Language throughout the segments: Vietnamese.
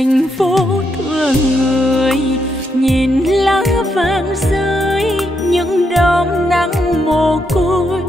thành phố thương người, nhìn lá vàng rơi, những đom nắng mồ côi,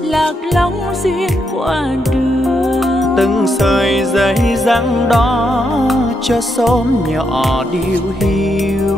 lạc lõng duyên qua đường. Từng sợi dây răng đó cho xóm nhỏ điêu hiu,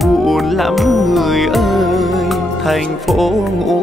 buồn lắm người ơi, thành phố ngủ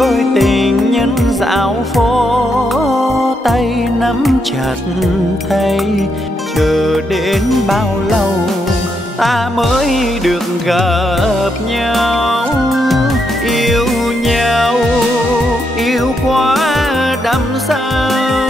đôi tình nhân dạo phố, tay nắm chặt tay. Chờ đến bao lâu ta mới được gặp nhau? Yêu nhau, yêu quá đắm sao?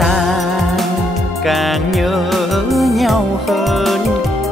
Xa càng nhớ nhau hơn.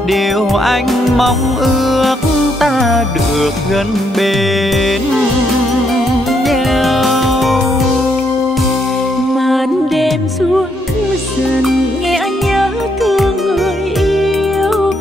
Điều anh mong ước ta được gần bên nhau. Màn đêm xuống dần nghe nhớ thương người yêu.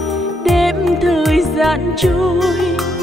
Đêm thời gian trôi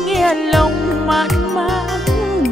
nghe lòng man mác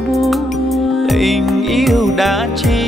buồn. Tình yêu đã chín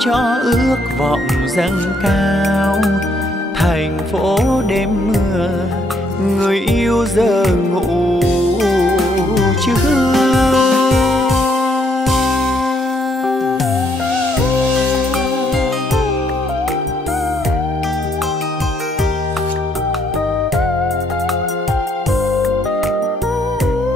cho ước vọng dâng cao. Thành phố đêm mưa người yêu giờ ngủ chưa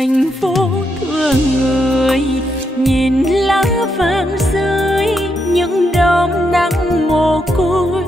thành phố thương người. Nhìn lá vàng rơi những đom nắng mồ côi,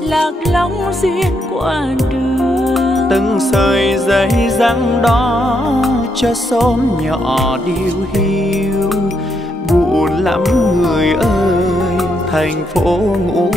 lạc lõng duyên qua đường. Từng sợi dây răng đó cho xóm nhỏ điêu hiu. Buồn lắm người ơi, thành phố ngủ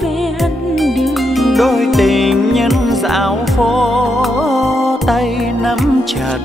ven đường đôi tình nhân dạo phố, tay nắm chặt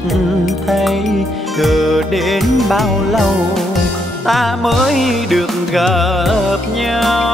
tay chờ đến bao lâu ta mới được gặp nhau?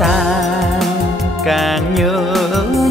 Xa càng nhớ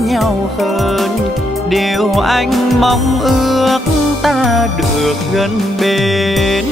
nhau hơn. Điều anh mong ước ta được gần bên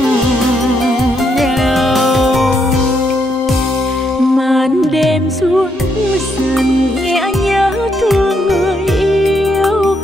nhau. Màn đêm xuống dần nghe nhớ thương người yêu.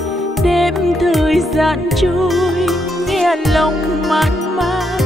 Đêm thời gian trôi nghe lòng man mác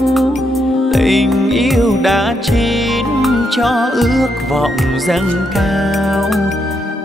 buồn. Tình yêu đã chín cho ước vọng dâng cao.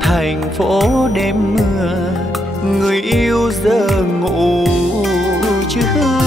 Thành phố đêm mưa, người yêu giờ ngủ chưa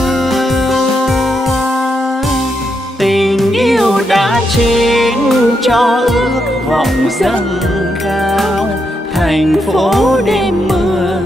tình yêu đã chín cho ước vọng dâng cao. Thành phố đêm mưa,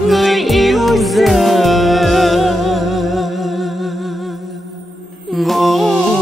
người yêu giờ ngủ.